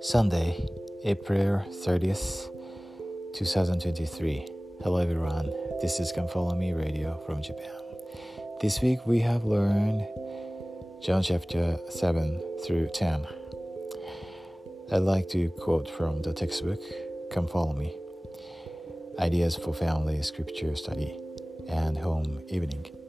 Sunday, April 30th, 2023. Hello everyone, this is Come Follow Me Radio from Japan. This week we have learned John chapter 7 through 10. I'd like to quote from the textbook Come Follow Me Ideas for Family Scripture Study and Home Evening.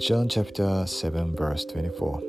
John chapter 7, verse 24.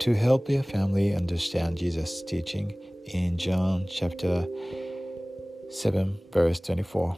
To help your family understand Jesus' teaching in John chapter 7, verse 24,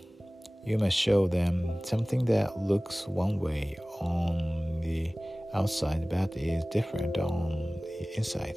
you must show them something that looks one way on the outside but is different on the inside.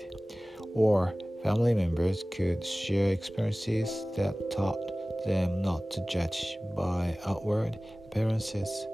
Or family members could share experiences that taught them not to judge by outward appearances.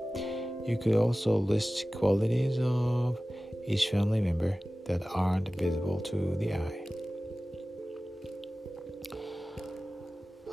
You could also list qualities of each family member that aren't visible to the eye.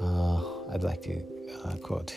Uh, I'd like to uh, quote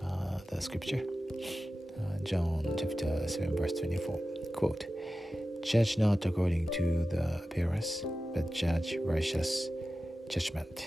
uh, the scripture uh, John chapter 7, verse 24. Quote, Judge not according to the appearance, but judge righteous judgment.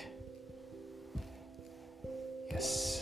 Yes,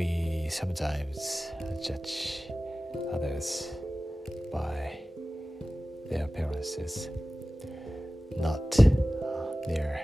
we sometimes judge others by their appearances, not their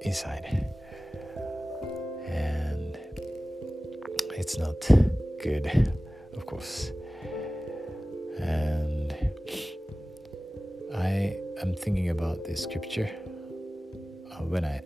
inside. And it's not good, of course. And I am thinking about this scripture uh, when I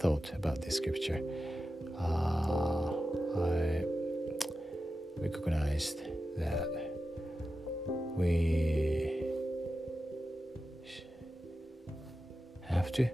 thought about this scripture. Uh, I recognized that we have to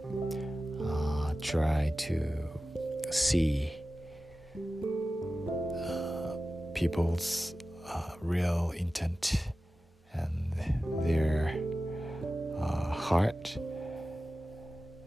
uh, try to see uh, people's uh, real intent and their uh, heart.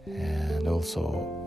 And also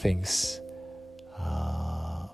things uh,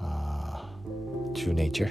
uh, true nature,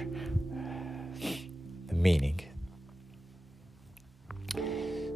the meaning.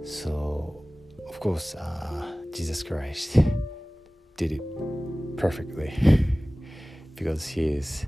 So, of course, uh, Jesus Christ did it perfectly because he is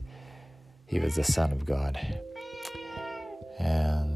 he was the Son of God, and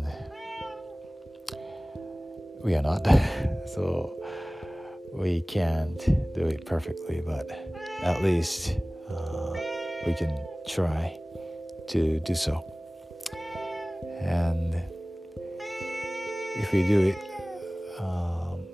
we are not. so we can't do it perfectly, but at least uh, we can try to do so. And if we do it, um,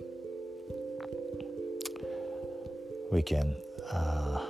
we can uh,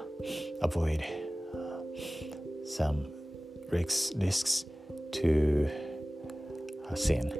avoid uh, some risks, risks to uh, sin.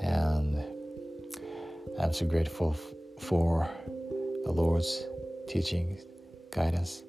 And I'm so grateful f- for the Lord's teaching, guidance.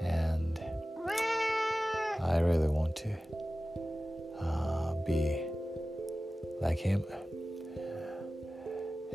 And I really want to uh, be like Him.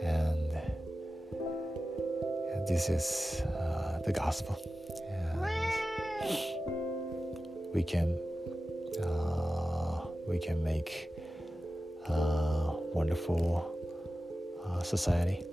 And this is uh, the gospel. And we can uh, we can make wonderful uh, society,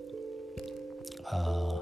uh,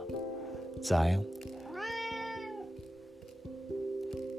Zion,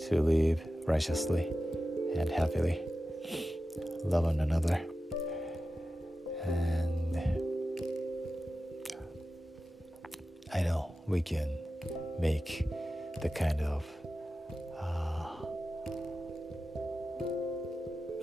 to live righteously and happily, love one another, and I know we can make the kind of uh,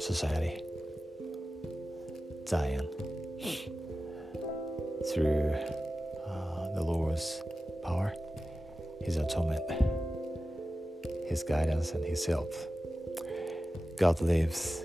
society Zion through uh, the Lord's power, His atonement, His guidance, and His help. God lives.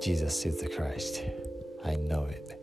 Jesus is the Christ. I know it.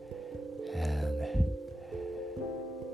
And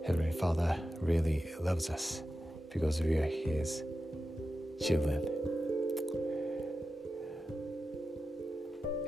Heavenly Father really loves us because we are His children.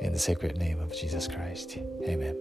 In the sacred name of Jesus Christ. Amen.